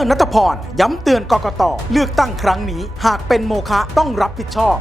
รนัทพร ย้ำเตือนกกตเลือกตั้งครั้งนี้ หากเป็นโมฆะต้องรับผิดชอบ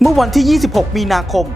เมื่อวันที่ 26 มีนาคม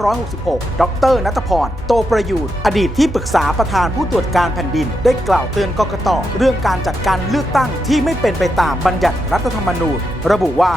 2566 ดรนัทพร โตประยูนอดีตที่ปรึกษาประธานผู้ตรวจการแผ่นดิน ได้กล่าวเตือนกกตเรื่องการจัดการเลือกตั้งที่ไม่เป็นไปตามบัญญัติรัฐธรรมนูญ ระบุว่า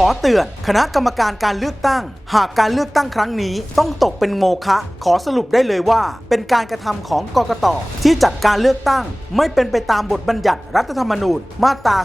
ขอเตือน คณะกรรมการการเลือกตั้ง หากการเลือกตั้งครั้งนี้ ต้องตกเป็นโมฆะขอสรุปได้เลยว่า เป็นการกระทำของกกตที่จัดการเลือกตั้ง ไม่เป็นไปตามบทบัญญัติรัฐธรรมนูญมาตรา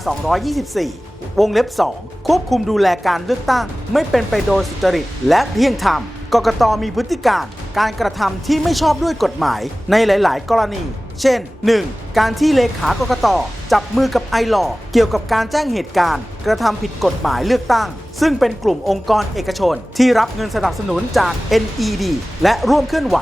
224วงเล็บ 2 ควบคุมดูแลการเลือกตั้ง ไม่เป็นไปโดยสุจริต และเที่ยงธรรม กกตมีพฤติการ การกระทำที่ไม่ชอบด้วยกฎหมายในหลาย ๆ กรณี เช่น 1. การที่เลขากกตจับมือกับไอหลอเกี่ยวกับการแจ้งเหตุการณ์ กระทำผิดกฎหมายเลือกตั้ง ซึ่งเป็นกลุ่มองค์กรเอกชน ที่รับเงินสนับสนุนจาก NED และร่วมเคลื่อนไหว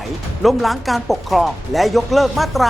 ล้มล้างการปกครอง และยกเลิกมาตรา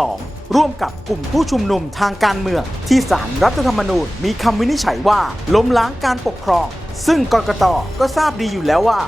112 ร่วมกับกลุ่มผู้ชุมนุมทางการเมือง ที่ศาลรรัฐธรรมนูญมีคำวินิจฉัยว่า ล้มล้างการปกครอง ซึ่งกกตก็ทราบดีอยู่แล้วว่า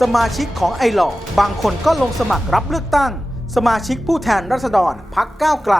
สมาชิกของไอหลอบางคนก็ลงสมัครรับเลือกตั้ง สมาชิกผู้แทนราษฎรพักก้าวไกล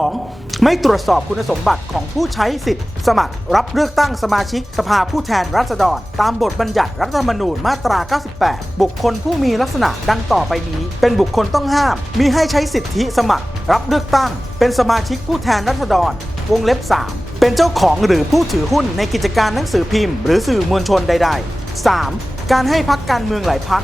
2. ไม่ตรวจสอบคุณสมบัติของผู้ใช้สิทธิ์ สมัครรับเลือกตั้งสมาชิกสภาผู้แทนราษฎร ตามบทบัญญัติรัฐธรรมนูญมาตรา 98 บุคคลผู้มีลักษณะดังต่อไปนี้ เป็นบุคคลต้องห้ามมิให้ใช้สิทธิสมัคร รับเลือกตั้ง เป็นสมาชิกผู้แทนราษฎร วงเล็บ 3 เป็นเจ้าของหรือผู้ถือหุ้นในกิจการหนังสือพิมพ์ หรือสื่อมวลชนใด ๆ 3. การให้พักการเมืองหลายพัก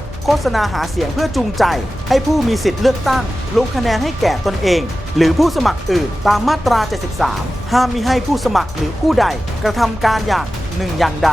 โฆษณาหาเสียงเพื่อจูงใจ ให้ผู้มีสิทธิ์เลือกตั้ง ลงคะแนนให้แก่ตนเอง หรือผู้สมัครอื่นตามมาตรา 73 ห้ามมิให้ผู้สมัครหรือผู้ใดกระทำการอย่างหนึ่งอย่างใด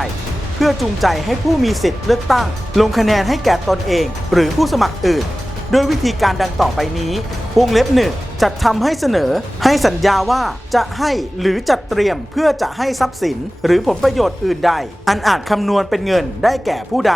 เพื่อจูงใจให้ผู้มีสิทธิ์เลือกตั้ง ลงคะแนนให้แก่ตนเอง หรือผู้สมัครอื่น ด้วยวิธีการดังต่อไปนี้วงเล็บหนึ่งจัดทำให้เสนอ ให้สัญญาว่าจะให้หรือจัดเตรียมเพื่อจะให้ทรัพย์สิน หรือผลประโยชน์อื่นใด อันอาจคำนวณเป็นเงินได้แก่ผู้ใด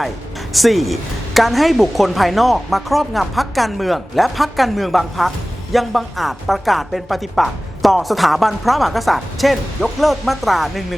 4. การให้บุคคลภายนอกมาครอบงำพักการเมือง และพักการเมืองบางพักยังบังอาจประกาศเป็นปฏิปักษ์ต่อสถาบันพระมหากษัตริย์ เช่น ยกเลิกมาตรา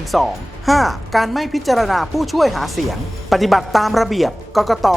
112 5. การไม่พิจารณาผู้ช่วยหาเสียง ปฏิบัติตามระเบียบกกต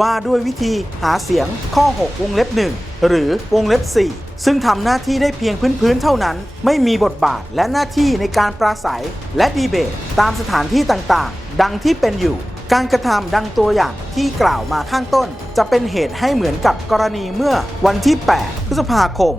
ว่าด้วยวิธีหาเสียงข้อ 6 วงเล็บ 1 หรือวงเล็บ 4 ซึ่งทำหน้าที่ได้เพียงพื้นๆเท่านั้น ไม่มีบทบาทและหน้าที่ในการปราศัยและดีเบต ตามสถานที่ต่างๆ ดังที่เป็นอยู่ การกระทำดังตัวอย่างที่กล่าวมาข้างต้น จะเป็นเหตุให้เหมือนกับกรณีเมื่อวันที่ 8 พฤษภาคม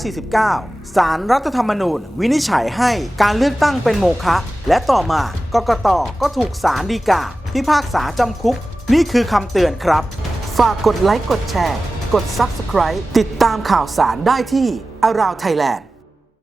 2549ศาลรัฐธรรมนูญวินิจฉัยให้การเลือกตั้งเป็นโมฆะและต่อมากกตก็ถูกศาลฎีกาพิพากษาจำคุก นี่คือคำเตือนครับ ฝากกดไลค์กดแชร์ กด Subscribe ติดตามข่าวสารได้ที่ Around Thailand